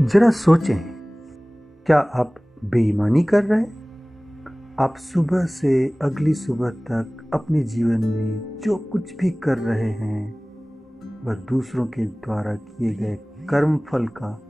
जरा सोचें, क्या आप बेईमानी कर रहे हैं? आप सुबह से अगली सुबह तक अपने जीवन में जो कुछ भी कर रहे हैं, वह दूसरों के द्वारा किए गए कर्म फल का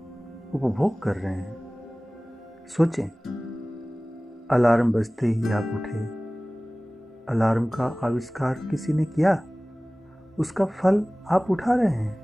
उपभोग कर रहे हैं। सोचें, अलार्म बजते ही आप उठे। अलार्म का आविष्कार किसी ने किया? उसका फल आप उठा रहे हैं।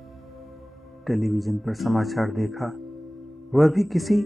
टेलीविज़न पर समाचार देखा। वह भी किसी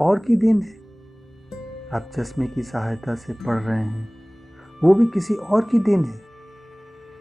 और की देन है। आप चश्मे की सहायता से पढ़ रहे हैं, वो भी किसी और की देन है।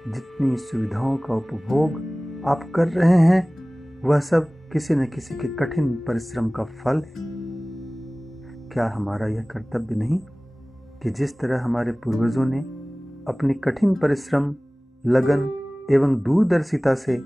जितनी सुविधाओं का उपभोग आप कर रहे हैं, वह सब किसी न किसी के कठिन परिश्रम का फल है। क्या हमारा यह कर्तव्य नहीं कि जिस तरह हमारे पूर्वजों ने अपने कठिन परिश्रम, लगन एवं दूरदर्शिता से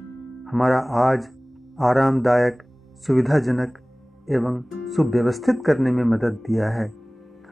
हमारा आज आरामदायक, सुविधाजनक एवं सुव्यवस्थित करने में मदद दिया है।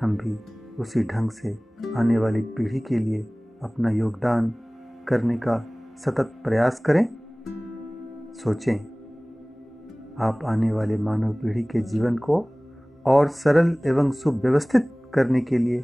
हम भी उसी ढंग से आने वाली पीढ़ी के लिए अपना योगदान करने का सतत प्रयास करें। सोचें, आप आने वाले मानव पीढ़ी के जीवन को और सरल एवं सुव्यवस्थित करने के लिए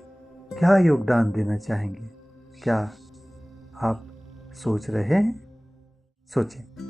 क्या योगदान देना चाहेंगे? क्या आप सोच रहे हैं? सोचें।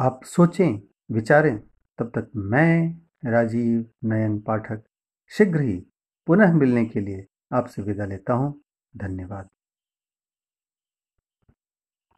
आप सोचें, विचारें, तब तक मैं, राजीव नयन पाठक, शीघ्र ही पुनः मिलने के लिए आपसे विदा लेता हूँ। धन्यवाद।